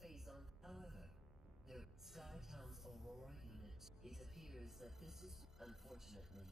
Phazon. However, the Skytown's Aurora unit. It appears that this is unfortunately.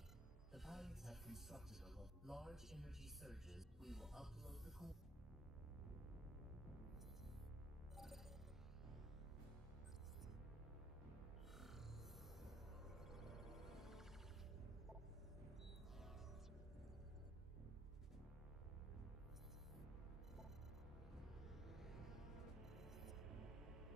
The pirates have constructed a large energy surges. We will upload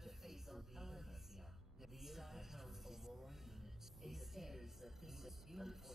spread of on Palacia. The Skytown's Aurora unit. It appears that this is unfortunately.